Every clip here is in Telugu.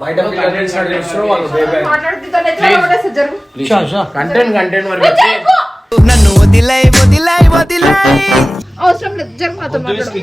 బయట కంటెంట్ కంటెంట్ వరకు నన్ను వదిలై వదిలై వదిలై అవసరం లేదు జరుగు మాతో మాట్లాడు.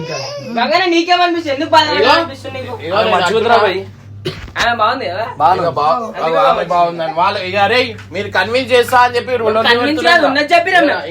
గంగనే నీకేమనిపిస్తుంది? ఎందుకు బాధ. అనిపిస్తుంది నీకు? మీరు కన్విన్స్ చేస్తా అని చెప్పి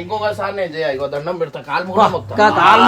ఇంకొకసారి నేను చేయ ఇగో దండం పెడతా. కాలు ముగ్గురు మొక్తా కాలు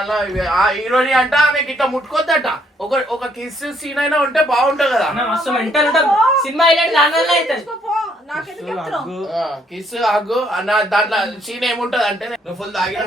మళ్ళా ఆ హీరోని అంట ఆమెకి ఇట్లా ముట్టుకోద్దట. ఒక ఒక కిస్ సీన్ అయినా ఉంటే బాగుంటది కదా. ఆమె మస్తు మెంటల్ ఉంటాం సినిమా హైలైట్ దానివల్ల అవుతుంది. కిస్ హగ్గు అన్న దాంట్లో సీన్ ఏముంటది అంటే నువ్వు ఫుల్ తాగినా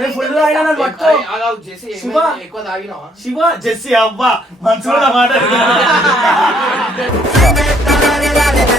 నేను ఫుల్ తాగినా పట్టుకో ఆగు, ఆగు, జెస్సీ? శివ. ఎక్కువ తాగినావా? శివ జెస్సీ అవ్వా. మనసులో మాట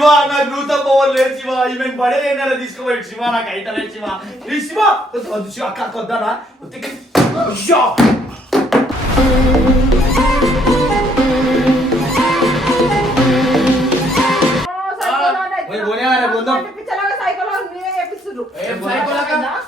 శివ నాకు నూత పోవాలి లేదు శివ. ఈమె పడే ఏదైనా తీసుకోవాలి శివ నాకు అయితే లేదు శివ. ఈ శివ వద్దు, శివ అక్క వద్దానా?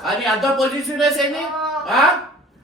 అది అంత పొజిషన్ ఆ?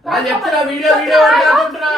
అది చెప్తున్నా వీడియో వీడియో పట్టుకుంటున్నా.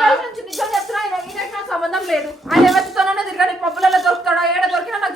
సంబంధం లేదు. ఆయన ఎవరితోనైనా తిరగని పప్పులలో దొరుకుతాడా ఏడ దొరికినా నాకు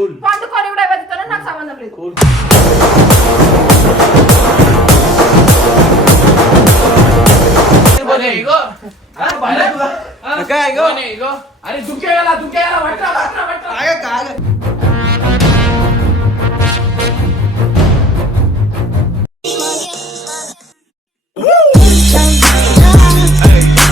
చెప్పకండి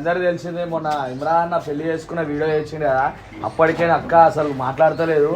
అందరు తెలిసిందే మొన్న ఇమ్రాన్ అన్న పెళ్ళి చేసుకున్న వీడియో చేసిండు కదా అప్పటికే అక్క అసలు మాట్లాడతలేదు.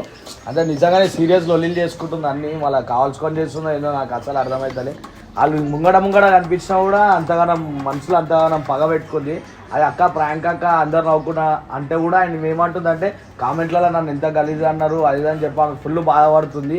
అంటే నిజంగానే సీరియస్ లొల్లిలు చేసుకుంటుంది అన్ని వాళ్ళ కావాల్సుకొని చేస్తుందో ఏందో నాకు అసలు అర్థమవుతుంది వాళ్ళు ముంగడ ముంగడ కనిపించినా కూడా అంతగానం మనసులో అంతగానం పగ పెట్టుకుంది. అది అక్క ప్రాంక్ అక్క అందరు నవ్వుకున్నా అంటే కూడా ఆయన ఏమంటుందంటే కామెంట్లలో నన్ను ఎంత గలీజ్ అన్నారు అది అని చెప్పి ఆమె ఫుల్ బాధపడుతుంది.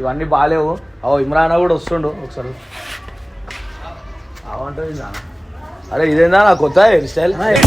ఇవన్నీ బాగాలేవు ఓ ఇమ్రాన్ కూడా వస్తుండు ఒకసారి. నాన్న. అరే ఇదేనా నా కొత్త హెయిర్ స్టైల్ గైస్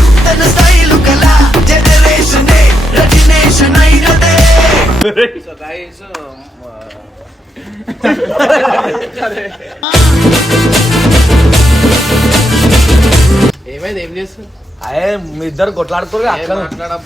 ఏమైంది? ఏం చేస్తుంది అదే మీ ఇద్దరు కొట్లాడుకోరు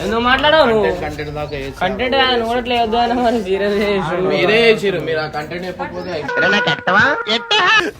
ఎందుకు మాట్లాడవు నువ్వు? కంటెంట్ దాకా. కంటెంట్ నువ్వు వద్దు అని మరి సీరియస్ మీరే చేసిరు మీరు ఆ కంటెంట్ చెప్పకపోతే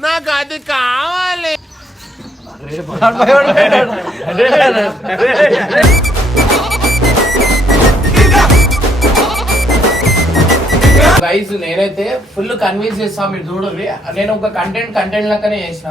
నాకు అది కావాలి. గైస్ నేనైతే ఫుల్ కన్విన్స్ చేస్తా మీరు చూడండి. నేను ఒక కంటెంట్ కంటెంట్ లెక్కనే చేసిన.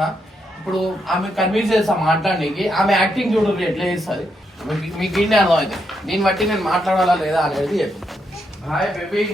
ఇప్పుడు ఆమె కన్విన్స్ చేస్తా మాట్లాడడానికి. ఆమె యాక్టింగ్ చూడండి ఎట్లా చేస్తుంది. మీకు మీకు ఇండి అర్థం అయితే దీన్ని బట్టి నేను మాట్లాడాలా లేదా అనేది చెప్పు. హాయ్ బేబీ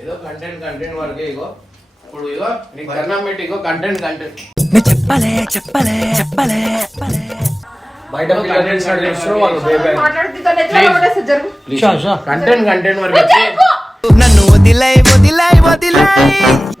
ఏదో కంటెంట్ కంటెంట్ వరకే ఇగో. ఇప్పుడు ఇగో నీకు దండం పెట్టి ఇగో కంటెంట్ కంటెంట్ చెప్పలే చెప్పలే చెప్పలే. బయట జరుగు? కంటెంట్ కంటెంట్ వరకే నన్ను వదిలై వదిలై వదిలై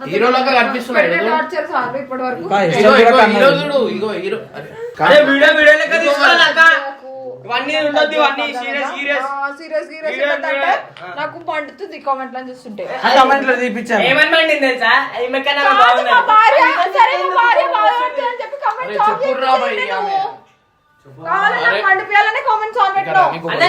హీరోలాగా కనిపిస్తున్నాడు ఏదో. టార్చర్ సార్ ఇప్పటి వరకు హీరో చూడు ఇగో హీరో వీడియో వీడియో లెక్క ఇవన్నీ ఉండొద్దు ఇవన్నీ serious serious serious serious Serious, అంటే serious. నాకు మండుతుంది కామెంట్ అని చూస్తుంటే. ఏమని మండింది తెలుసా? ఈమె కన్నా కాదు, బాగుంది మా భార్య సరే మా భార్య బాగుంటుంది అని చెప్పి అరే కామెంట్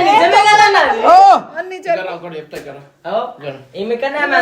నిజమే కదా అన్నది? అన్ని. ఒకటి చెప్తా ఓ,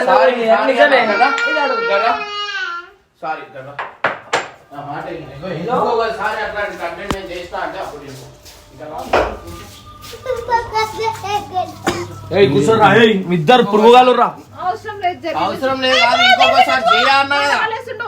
సారీ నిజమే కదా? ఇది అడుగు. మాట ఇంకొకసారి అట్లాంటి కంటెంట్ నేను చేస్తా అంటే అప్పుడు కూర్చోరా. ఇద్దరు పురుగుగాలు రా అవసరం లేదు. అవసరం లేదు ఇంకొకసారి చేయ అన్నా కదా. ఆలేసుండు.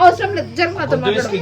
అవసరం లేదు జరుగు మాతో మాట్లాడు.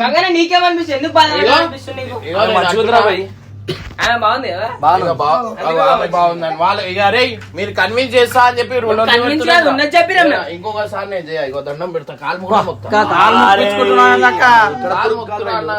గంగనే నీకేమనిపిస్తుంది? ఎందుకు బాధ. అనిపిస్తుంది వాళ్ళు ఇక అరే మీరు కన్విన్స్ చేస్తా అని చెప్పి. ఇంకొకసారి నేను చేయ ఇగో దండం పెడతా కాలు ముగ్గురు మొక్తా. కాలు ముక్కించుకుంటున్నాను అక్క. కాలు మొక్కుతున్నా అన్న.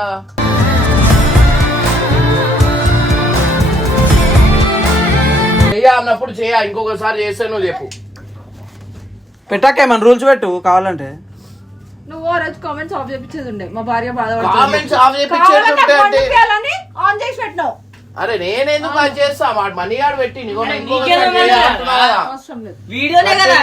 చెయ్య అన్నప్పుడు చెయ్య ఇంకొకసారి చేస్తే నువ్వు చెప్పు. పెట్టాక మన రూల్స్ పెట్టు కావాలంటే. నువ్వు ఓ రోజు కామెంట్స్ ఆఫ్ చేపించేది ఉండే. మా భార్య కామెంట్స్ ఆఫ్ చేపించేటుంటే అంటే ఆన్ చేసి అరే నేనెందుకు అది చేస్తా? వాడు మనీ ఆడు పెట్టి.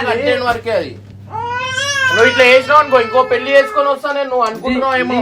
కంటెంట్ వరకే అది. నువ్వు ఇట్లా చేసినావు అనుకో ఇంకో పెళ్ళి చేసుకొని వస్తా నేను నువ్వు అనుకుంటున్నావు ఏమో.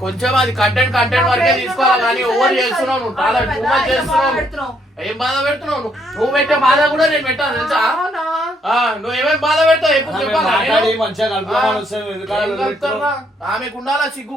కొంచెం అది కంటెంట్ కంటెంట్ వరకే తీసుకోవాలి కానీ ఓవర్ చేస్తున్నావు నువ్వు చాలా చేస్తున్నావు. ఏం బాధ పెడుతున్నావు? నువ్వు? నువ్వు పెట్టే బాధ కూడా నేను పెట్టాను తెలుసా? నువ్వు ఏమేం బాధ పెడతావు? ఎప్పుడు చెప్పాలా? ఆమెకు ఉండాలా సిగ్గు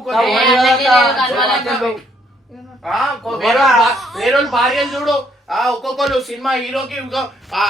వేరే భార్యలు చూడు. ఆ ఒక్కొక్కరు సినిమా హీరోకి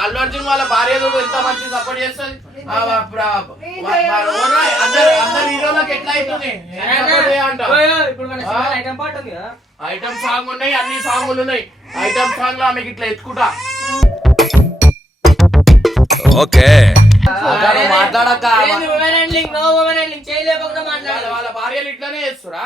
అల్లు అర్జున్ వాళ్ళ భార్య చూడు ఎంత మంచి సపోర్ట్ చేస్తుంది. అందరు అందరు హీరోలకు ఎట్లా అవుతుంది? ఐటమ్ సాంగ్ ఉన్నాయి అన్ని సాంగులు ఉన్నాయి. ఐటమ్ సాంగ్లో ఆమెకి ఇట్లా ఎత్తుకుంటా. ఓకే. మాట్లాడక. వాళ్ళ భార్యలు ఇట్లానే చేస్తురా?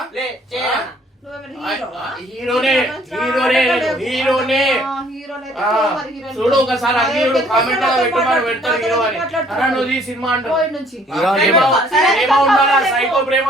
హీరోనే హీరోనే హీరోనే. చూడు ఒకసారి చూడు కామెంట్లో హీరోతో పెట్టుమని పెడతారు హీరో అని నువ్వు ఈ సినిమా అంటే ప్రేమ ఉండాలా. సైకో ప్రేమ?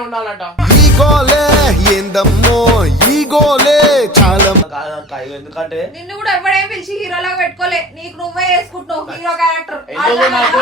ఉండాలంట. ఏందమ్మో ఈ గోలే చాలా ఎందుకంటే నిన్ను కూడా ఎవడేం పిలిచి హీరోలాగా పెట్టుకోలే. నీకు నువ్వే వేసుకుంటున్నావు హీరో క్యారెక్టర్.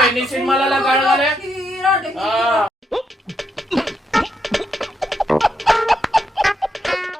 ఎన్ని సినిమాలలో కడగాలి? హీరో.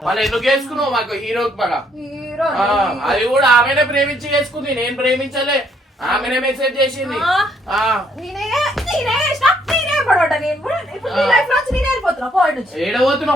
మళ్ళీ ఎందుకు వేసుకున్నావు మాకు హీరోకి మన హీరో ఆ, అది కూడా ఆమెనే ప్రేమించి చేసుకుంది. నేను ప్రేమించలే. ఆమెనే మెసేజ్ చేసింది.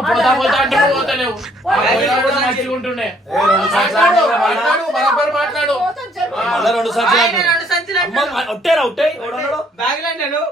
పోతా పోతా అంటే పోతలేవు. మంచిగా ఉంటుండే. మాట్లాడు బరాబర్ మాట్లాడు. రెండు సంచులు. ఒట్టేరా ఒట్టే? బ్యాగ్లో నేను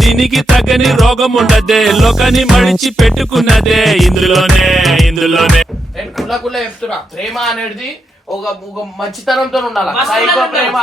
దీనికి తగ్గని రోగం ఉండదే లోకాన్ని మడిచి పెట్టుకున్నదే ఇందులోనే ఇందులోనే. నేను కుల్ల కుల్ల చెప్తున్నా. ప్రేమ అనేది ఒక ఒక మంచితనంతో ఉండాలి? సైకో. ప్రేమ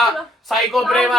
సైకో ప్రేమ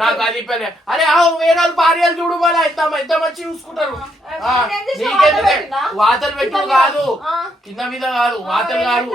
నాకు అది పని అరే ఆ వేరే వాళ్ళ భార్యలు చూడు మళ్ళీ ఎంత ఎంత మంచి చూసుకుంటారు? నీకెందుకు? వాతలు పెట్టు కింద. కింద. మీద కాదు వాతలు కాదు.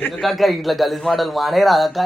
ఎందుకక్క ఇట్లా గలీజ్ మాటలు మానే రాదక్క?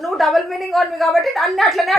నువ్వు డబుల్ మీనింగ్ కాబట్టి అన్ని అట్లనే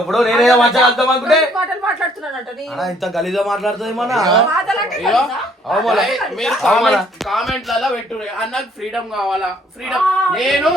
ఇప్పుడు నేనేదో మంచిగా అర్థం అనుకుంటే మాటలు మాట్లాడుతున్నానంట ఇంత గలీజా మాట్లాడుతుంది మన కామెంట్లలో పెట్టు అన్నకు ఫ్రీడమ్ కావాలా? ఫ్రీడమ్ నేను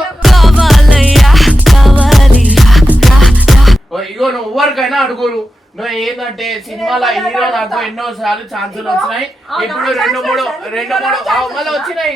ఇగో నువ్వు ఎవరికైనా అడుగురు నువ్వు ఏంటంటే సినిమాలో హీరో నాకు? ఎన్నో సార్లు ఛాన్సులు వచ్చినాయి. ఇప్పుడు రెండు మూడు. రెండు మూడు మళ్ళీ వచ్చినాయి?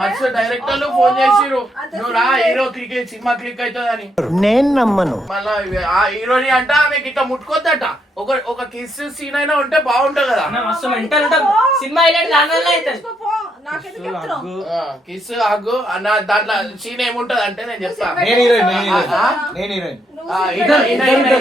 మస్తు డైరెక్టర్లు ఫోన్ చేసిరు నువ్వు రా హీరో క్లిక్ సినిమా క్లిక్ అవుతుంది అని నేను నమ్మను. మళ్ళా ఆ హీరోని అంట ఆమెకి ఇట్లా ముట్టుకోద్దట. ఒక ఒక కిస్ సీన్ అయినా ఉంటే బాగుంటది కదా. సినిమా? కిస్ హగ్గు అన్న దాంట్లో సీన్ ఏముంటది అంటే నేను చెప్తా. నేను హీరోయిన్ నేను హీరోయిన్. ఇద్దరు-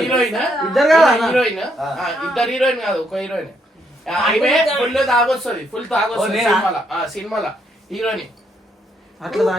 హీరోయిన్. కదా? అన్న? హీరోయిన్. ఆ. ఆ, ఇద్దరు హీరోయిన్ కాదు ఒక హీరోయిన్. ఆమె ఫుల్ తాగొస్తుంది ఫుల్ తాగొస్తుంది? సినిమాలో. ఆ, సినిమాలో. హీరోయిన్. అట్లా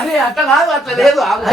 అరే అట్లా కాదు అట్లా లేదు ఆగు,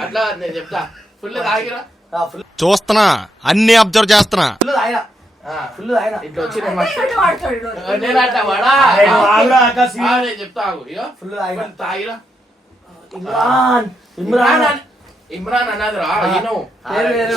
అట్లా నేను చెప్తా. ఫుల్ తాగిరా. చూస్తున్నా. అన్ని అబ్జర్వ్ చేస్తున్నా. ఫుల్ ఇట్లా వచ్చి నేను అట్లా వాడా? చెప్తా ఫుల్ తాగిరా. ఇమ్రాన్. ఇమ్రాన్. ఇమ్రాన్ అన్- ఇమ్రాన్ అన్నదిరా ఆ. ఈయన. పేరు వేరే.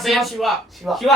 శివ, శివ. శివ. శివ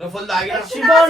నువ్వు ఫుల్ తాగిరా. శివ.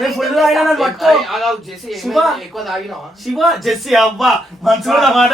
నేను ఫుల్ తాగినా నన్ను పట్టుకో. అరే, ఆగాగు, జెస్సీ, ఏమైంది? శివ. ఎక్కువ తాగినావా? శివ జెస్సీ అవ్వా. మనసులో మాట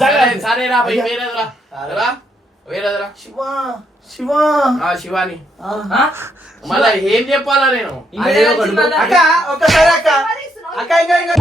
సరే సరే రా పోయి వేరేదిరా. రా వేరేదిరా. శివ శివ. ఆ శివాని. ఆ. మళ్ళా ఏం చెప్పాలా నేను? అదే ఒకటి. అక్క ఒక్కసారి అక్క. అక్క ఇంకా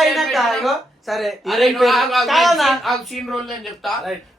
అయినాక సరే సీన్ రోల్ నేను చెప్తా.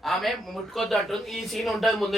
ఆమె ముట్టుకోద్దు అంటుంది. ఈ సీన్ ఉంటది ముందు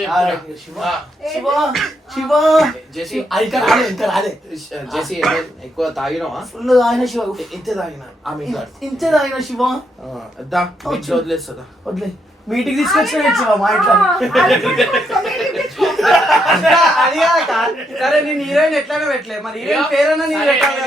జెసి. ఆ, ఇంకా రాలే ఇంకా రాలే. జెసి ఎక్కువ తాగినావా? ఫుల్ తాగిన శివ. ఎంత తాగినా. ఆమె ఇంతే తాగిన. శివ. దా బీచ్ వదిలేస్తుందా వదిలే. మీటింగ్ తీసుకొచ్చిన మా ఇంట్లో. అది సరే నేను హీరోయిన్ ఎట్లానో పెట్టలే. మరి హీరోయిన్ పేరన్నా నేను పెట్టాలి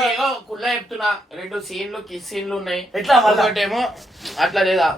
చెప్తున్నా. రెండు సీన్లు కిస్ సీన్లు ఉన్నాయి. ఎట్లా? ఒకటేమో అట్లా లేదా.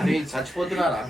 అది చచ్చిపోతున్నారా?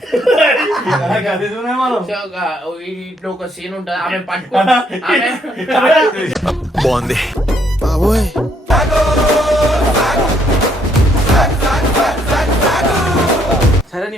ఇట్లా ఒక సీన్ ఉంటది. ఆమె పట్టుకో ఆమె బాగుంది.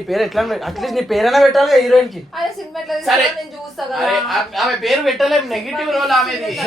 పేరు ఎట్లా అట్లీస్ట్ నీ పేరైనా పెట్టాలి హీరోయిన్కి సరే. తీస్తాడో నేను చూస్తా కదా. అరే, ఆ- ఆమె పేరు పెట్టలేం. నెగిటివ్ రోల్ ఆమెది.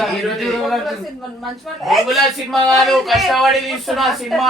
role. మంచి సినిమా, కాదు కష్టపడి తీస్తున్నా సినిమా.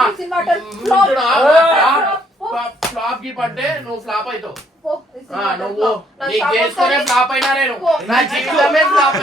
ఫ్లాప్. కి పడ్డే నువ్వు ఫ్లాప్ అవుతావు. ఈ ఆ, నువ్వు నీకు చేసుకునే. ఫ్లాప్ అయినా నేను. నా జీవితమే ఫ్లాప్.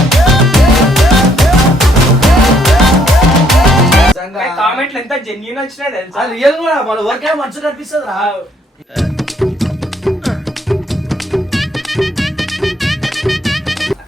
కామెంట్లు ఎంత జెన్యున్ వచ్చినాయి తెలుసా? రియల్ కూడా మన వర్క్ మంచిగా కనిపిస్తుంది రా.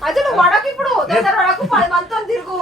అయితే నువ్వు వడకు ఇప్పుడు దగ్గర వడకు పది మందితో తిరుగు.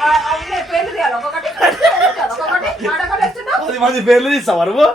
ఆ, అవునే, పేర్లు తీయాలి. ఒక్కొక్కటి పేర్లు తీయాలి, ఒక్కొక్కటి నాటకాలు వేస్తున్నావు. పది మంది పేర్లు తీస్తావా నువ్వు?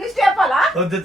లిస్ట్ చెప్పాలా? వద్దు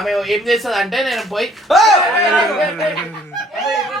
ఆమె ఏం చేస్తుంది అంటే నేను పోయి ఆమె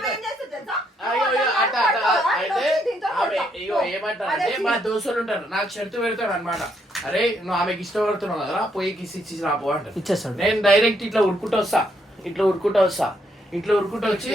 ఏం చేస్తుంది తెలుసా? అయ్యో అయ్యో అట్ట అట్ట పట్టుకోరా? అయితే వచ్చి దీంతో ఆమె కొడతా. అయ్యో ఏమంటారు అదే అంటే scene. మా దోస్తులు ఉంటారు నాకు షర్తు పెడతాడు అనమాట అరే నువ్వు ఆమెకి ఇష్టపడుతున్నావు కదా పోయి కిసి ఇచ్చి రాపో అంటారు ఇచ్చేస్తాడు నేను డైరెక్ట్ ఇట్లా ఉరుకుంటూ వస్తా ఇట్లా ఉరుకుంటూ వస్తా ఇట్లా ఉరుకుంటూ వచ్చి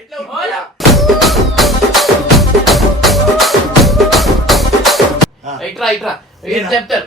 ఇట్లా ఉరుకుతా. ఇట్రా ఇట్రా ఏం చెప్తారు.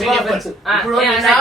నేను చేసి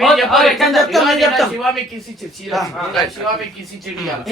మీరు నిన్న- నిన్న చెప్పాలి. శివ మీకు కిస్ ఇచ్చి శివ మీకు కిస్ ఇచ్చి ఇయ్యాలి.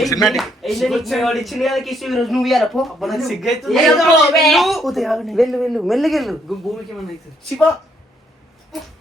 వెళ్ళు వెళ్ళు మెల్లిగెళ్ళు భూమికి. శివ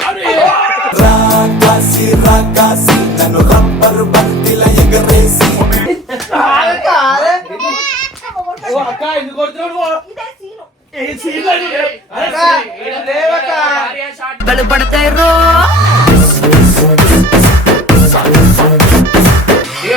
ఎందుకు ఇదే సీను ఏ సీన్లు అని? అరే, అక్క, లేవక్క. భార్య షాట్ బలపడతాయి రో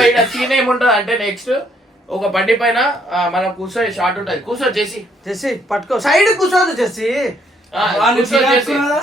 ఇక్కడ సీన్ ఏముంటది అంటే నెక్స్ట్ ఒక బండి పైన ఆ, మనం కూర్చో షార్ట్ ఉంటది. కూర్చో చేసి జెస్సీ పట్టుకో. సైడ్ కూర్చోదు చేసి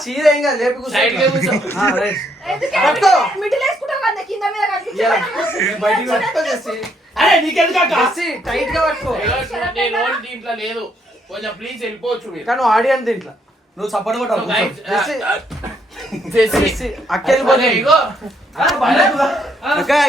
చీర ఏం కాదు లేపి కూర్చో. Side కే కూర్చో. ఆ, right. ఎందుకే? పట్టుకో. మిడిల్ వేసుకుంటావు కదా కింద మీద ఇలా, కనిపించదు. బయటికి పట్టుకో జెస్సీ అరే నీకెందుకు జెస్సీ టైట్గా పట్టుకో. ఇగో చూడు, నీ రోల్ దీంట్లో లేదు. కొంచెం ప్లీజ్ వెళ్ళిపోవచ్చు మీరు. కానీ ఆడియన్స్ దీంట్లో. నువ్వు సపోర్ట్ కొట్టావు జెస్సీ జెస్సీ. ఇగో.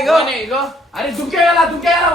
ఇగో. ఇగో అరే దుక్కేయాల దుక్కేయాల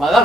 మదా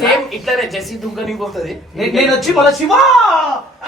సేమ్ ఇట్లనే జెసి దుంకని పోతుంది. నేను వచ్చి మళ్ళీ శివ!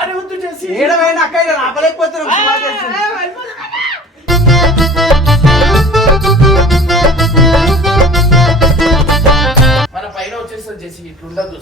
అరే వద్దు జెసి ఏడమైన అక్క ఇక్కడ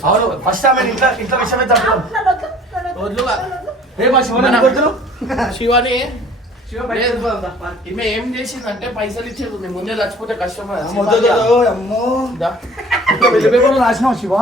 అవును ఫస్ట్ ఆమె ఇంట్లో ఇంట్లో విషయమే కొడుతున్నావు శివాని. ఈమె ఏం చేసిందంటే పైసలు ఇచ్చేది ముందే చచ్చిపోతే కష్టం శివ?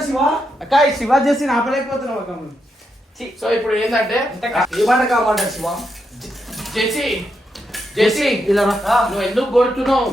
శివ? అక్క ఈ శివ చేసి ఆపలేకపోతున్నావు. సో ఇప్పుడు ఏంటంటే ఏమాట కామాట శివ? జెసి జెసి ఇలా. నువ్వు ఎందుకు కొడుతున్నావు?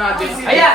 నా జెసి. అయ్యా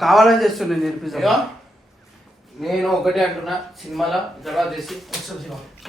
కావాలని చేస్తున్నా నేను ఇగో నేర్పిస్తాను నేను ఒకటే అంటున్నా సినిమాలో తర్వాత చేసి.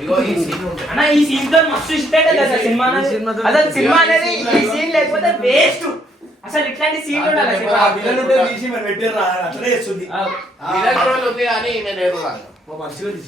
ఇగో ఈ సీన్ ఉంటుంది అన్న ఈ సీన్తో మస్తు ఇష్టం అసలు సినిమా సినిమా తో- అసలు సినిమా అనేది ఈ సీన్ లేకపోతే వేస్ట్. అసలు ఇట్లాంటి సీన్ ఉండాలి సినిమా. విరాట్ కోహ్లీ ఉంది కానీ ఈమె లేదు నాకు.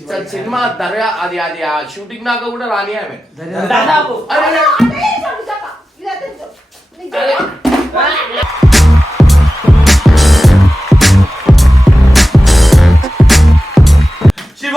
అసలు సినిమా. ధర అది అది ఆ షూటింగ్ దాకా కూడా రాని ఆమె. దాదాపు.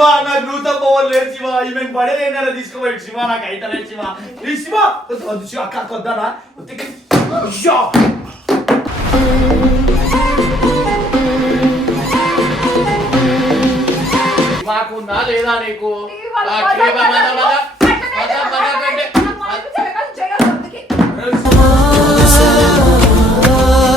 శివ నాకు నూతన పోవాలి లేదు శివ. ఈమె పడే ఏంటన్నా తీసుకోవాలి శివ నాకు అయితే లేదు శివ. ఈ శివ వద్దు, శివ అక్క వద్దానా ఉత్తికి. మాకుందా లేదా నీకు?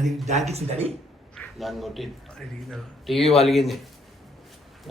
దానికి దానికి దాన్ని కొట్టి టీవీ వలిగింది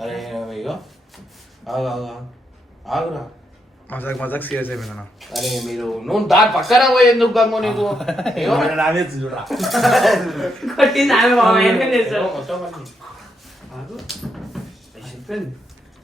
అరే ఇగో ఆగు ఆగు ఆగు. ఆగురా. మజాక్ మజాక్ సీరియస్ అయిపోయిందన్న అరే మీరు నువ్వు దాని పక్కన పోయి ఎందుకు గమ్ము నీకు? ఇగో. నామే చూడరా కొట్టింది ఆమె బాబు చేస్తావు? మొత్తం.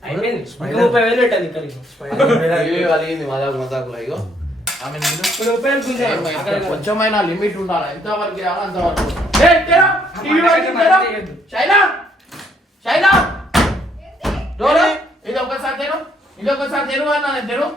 అయిపోయింది. ముప్పై వేలు పెట్టాలి ఇక్కడికి. టీవీ వలిగింది మజాక్ మజాకులో ఇగో. కొంచెమైనా లిమిట్ ఉండాలి? ఎంత వరకు అంతవరకు. శైలా డోరే. ఇది ఒకసారి తెరు. ఇది ఒకసారి తెరు అన్నా నేను తెరు.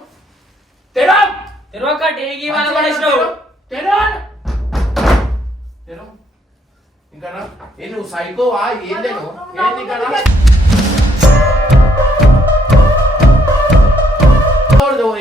తెరు. తెరవక టీవీకి వాళ్ళ పడేసినావు తెరు. తెరు. ఇంకా రా. ఏ నువ్వు సైకోవా ఏందే నువ్వు ఏంది ఇక్కడ?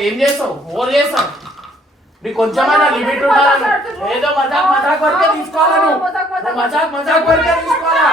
ఏం చేస్తావు? ఓవర్ చేస్తావు? నీకు కొంచెమైనా లిమిట్ ఉండాలి ఏదో మజాక్ మజాక్ వరకే తీసుకోవాలా నువ్వు? మజాక్ మజాక్ వరకే తీసుకోవాలా?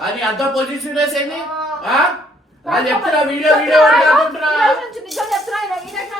అది అంత పొజిషన్. ఆ? వాళ్ళు చెప్తున్నా వీడియో వీడియో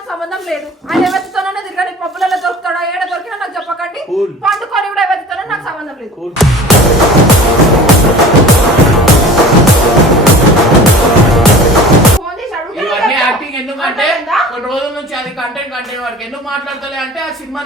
సంబంధం లేదు. ఆయన ఎవరితోనైనా తిరగని పప్పులలో దొరుకుతాడా? ఏడ దొరికినా నాకు చెప్పకండి.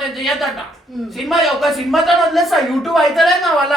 నేను చేయొద్దట సినిమా ఒక సినిమాతో వదిలేస్తా యూట్యూబ్ అయితేనే నా వల్ల.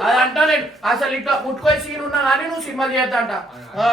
అది అంటా నేను. అసలు ఇట్లా పుట్టుకొని సీన్ ఉన్నా కానీ నువ్వు సినిమా చేయొద్దంట ఆ.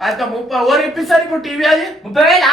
అంత ముప్పై ఓవర్ ఇప్పిస్తారు ఇప్పుడు టీవీ అది. ముప్పై వేలా?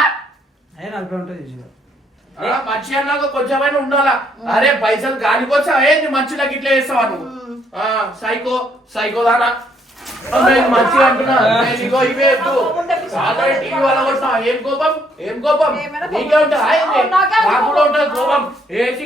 మంచి అన్నాక కొంచెమైనా ఉండాలా? అరే పైసలు గాలికొచ్చా ఏంది మంచిగా ఇట్లా చేస్తావా నువ్వు? ఆ, సైకో సైకో దానా. నేను మంచిగా అంటున్నా. నేను ఇగో ఇవే ఎత్తు. ఆల్రెడీ టీవీ వాళ్ళ కొట్టినా ఏం కోపం? ఏం కోపం? ఏమైనా కోపం. నీకే ఉంటుంది. ఆయ్ నాకే నాకు కూడా ఉంటుంది కోపం. ఏసి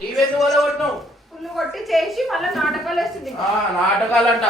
టీవీ ఎందుకు వాళ్ళ కొట్టినావు? ఫుల్ కొట్టి చేసి మళ్ళీ నాటకాలు వేస్తుంది. ఆ, నాటకాలంట.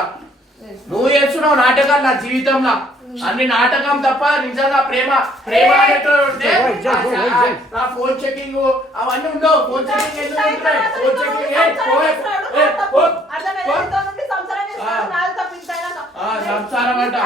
నువ్వు చేస్తున్నావు నాటకాలు నా జీవితంలో. అన్ని నాటకం తప్ప నిజంగా ప్రేమ ప్రేమ అనేటువంటి ఆ, ఫోన్ చెకింగ్ అవన్నీ ఉండవు. ఫోన్ చెకింగ్ ఎందుకు ఉంటాయి? ఫోన్ చెకింగ్ సంసారం అంట.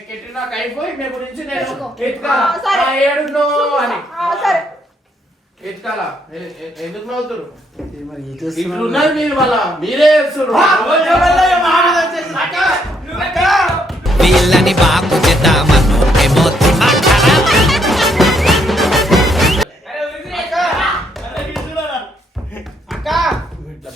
కెట్రినా కైఫ్ ఈమె గురించి నేను ఎత్తుకాలా ఏడున్నో అని. సరే ఎత్తుకాలా ఎ- ఎ- ఎందుకు నవ్వుతారు ఇది మరి ఏం ఇప్పుడు చేస్తున్నావు?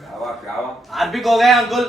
क्या आप भी खो गए अंकुल।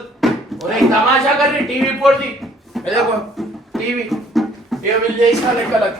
अरे तमाशा कर रही टीवी फोड़ दी देखो टीवी। ये मिल जाए इसका अलग अलग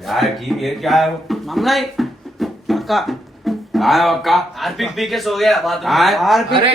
क्या है की ये क्या है वो? मामला है पक्का? कहाँ है पक्का? हार्पिक पी के सो गया? बात हार्पिक अरे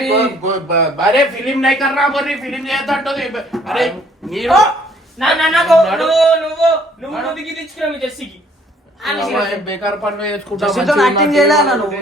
अरे फ़िल्म नहीं कर रहा बोल रही फ़िल्म नहीं आता तो अरे नीरो। ना ना ना को नो नो नो नो दिखी दिखी रहा मुझे सीखी బేకార్ పనులు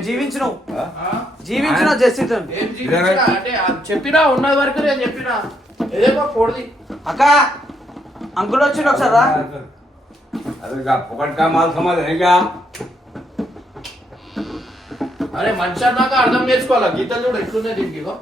జీవించినావు. జీవించినావు జస్టితో. చెప్పినా ఉన్నది వరకు నేను చెప్పినా. ఏదేమో పోడిది అక్క అంకుల్ వచ్చిండు ఒకసారి రా. అదే మాల్ సమాధేగా అరే మనిషి అన్నాక అర్థం చేసుకోవాలి? గీతలు కూడా ఎట్లున్నాయి దీనికి ఇగో.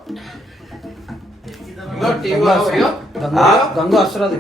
గంగు అసరాది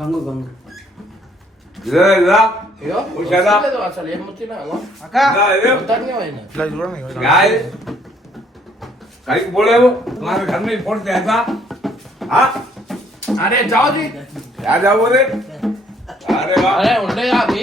గంగు గంగు ఇదే ఇదా అసలు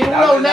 కూడా ఉండే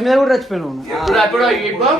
మీద కూడా రచ్చిపోయినావు ఇప్పుడు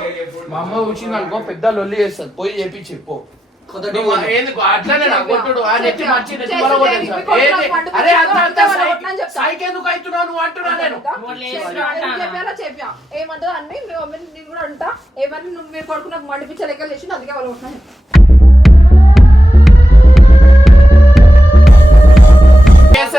మా అమ్మ వచ్చింది అనుకో పెద్ద లొల్లి చేస్తారు పోయి చేపించి పో ఏమంటారు అన్ని? నేను కూడా అంటా. ఏమని నువ్వు మీరు కొడుకు నాకు మండిపించే లెక్కలు చేసి అందుకే వాళ్ళు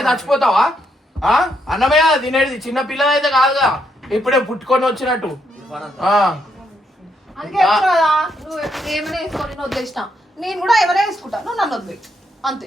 చచ్చిపోతావా? ఆ? అన్నమయ్య తినేది చిన్న పిల్లలైతే కాదుగా. ఇప్పుడే పుట్టుకొని వచ్చినట్టు. ఆ. అందుకే నువ్వు ఏమైనా వదిలేసిన నేను కూడా ఏమైనా వేసుకుంటా నువ్వు నన్ను వదిలే అంతే.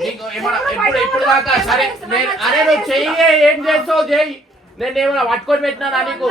నేను ఇప్పుడు బయట ఇప్పుడు కూడా దాకా సరే వేసుకున్నా, నేను వేసుకున్నా, అరే నువ్వు వేసుకున్నా. చెయ్యి ఏం చేస్తావు చెయ్యి. నేను ఏమైనా పట్టుకొని పెట్టినానా నీకు?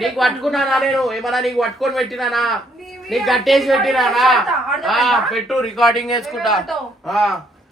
నీకు పట్టుకున్నానా నేను? ఏమైనా నీకు పట్టుకొని పెట్టినానా? నీకు కట్టేసి పెట్టినానా? పెట్టు రికార్డింగ్ చేసుకుంటా.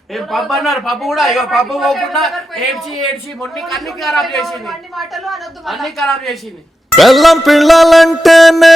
ఏం పప్పు అన్నారు పప్పు కూడా ఇగో పప్పు పోకుండా ఏడ్చి ఏడ్చి మొన్ని అన్ని ఖరాబ్ చేసింది. అన్ని మాటలు అనొద్దు మళ్ళా. అన్ని ఖరాబ్ చేసింది. బెల్లం పిల్లలంటేనే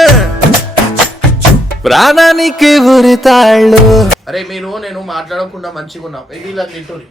ప్రాణానికి ఉరితాళ్ళు. అరే మీరు నేను మాట్లాడకుండా మంచిగా ఉన్నా. ఇలా తింటుంది.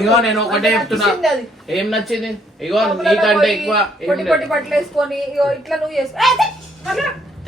ఇగో నేను ఒకటే చెప్తున్నా. ఏం నచ్చింది? ఇగో నీకంటే ఎక్కువ ఇట్లా నువ్వు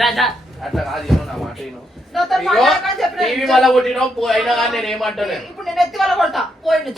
చేసుకో ఏయ్, ఛీ! మళ్ళా. అట్లా కాదు ఇగో నా మాట విను. నాతో ఇగో మాట్లాడకని చెప్పిన టీవీ వల్ల కొట్టినావు పో- అయినా కానీ నేను ఏమంటలేను ఇప్పుడు నేను ఎత్తి వల్ల కొడతా పోయింది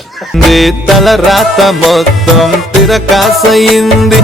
తల రాత మొత్తం తిరకాసయింది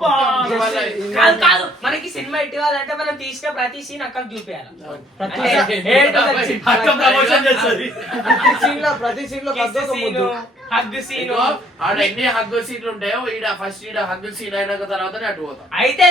కాదు కాదు. మనకి సినిమా కావాలంటే మనం తీసిన ప్రతి సీన్ అక్కకు చూపించాలి ప్రతి సీన్. లో ప్రతి సీన్. లో కిస్ పెద్ద సీను, హగ్ సీను ఇగో ఆడ ఎన్ని హగ్గు సీట్లు ఉంటాయో ఈడ ఫస్ట్ ఈడ హగ్గు సీన్ అయినాక తర్వాత అటు పోతాం. అయితే!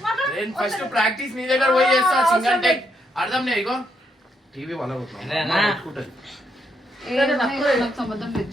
మాట్లాడు. నేను ఫస్ట్ ప్రాక్టీస్ నీ దగ్గర పోయి చేస్తా సింగల్ టేక్. అర్థం నే ఇగో. టీవీ.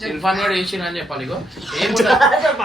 ఇర్ఫాన్ కూడా వేసిన అని చెప్పాలి ఇగో.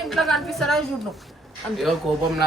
ఇంట్లో కనిపిస్తారా చూడు. కోపం నా.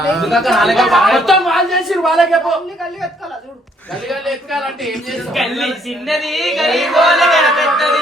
మొత్తం వాళ్ళు చేసిరు వాళ్ళకే పో. గల్లి గల్లి వెతకాలా చూడు. గల్లి గల్లి ఎత్తుకాలంటే ఏం చేస్తావు? గల్లీ చిన్నది గల్లీ గోల పెద్దది.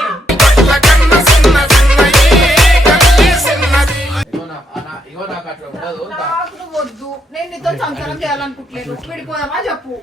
ఇగో నాకు అట్లా ఉండదు. నాకు నువ్వు వద్దు. నేను నీతో సంసారం చేయాలనుకుంటలేను విడిపోదామా చెప్పు.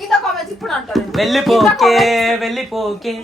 కింద కామెంట్స్ ఇప్పుడు అంటారు. వెళ్ళిపోకే వెళ్ళిపోకే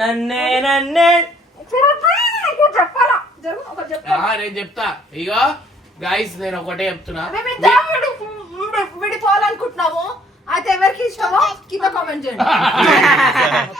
నన్నే నన్నే. చెప్పాలా? నేను చెప్తా. ఇగో గైస్ నేను ఒకటే చెప్తున్నా. విడిపోవాలనుకుంటున్నాము అయితే ఎవరికి ఇష్టమో కింద కామెంట్ చేయండి.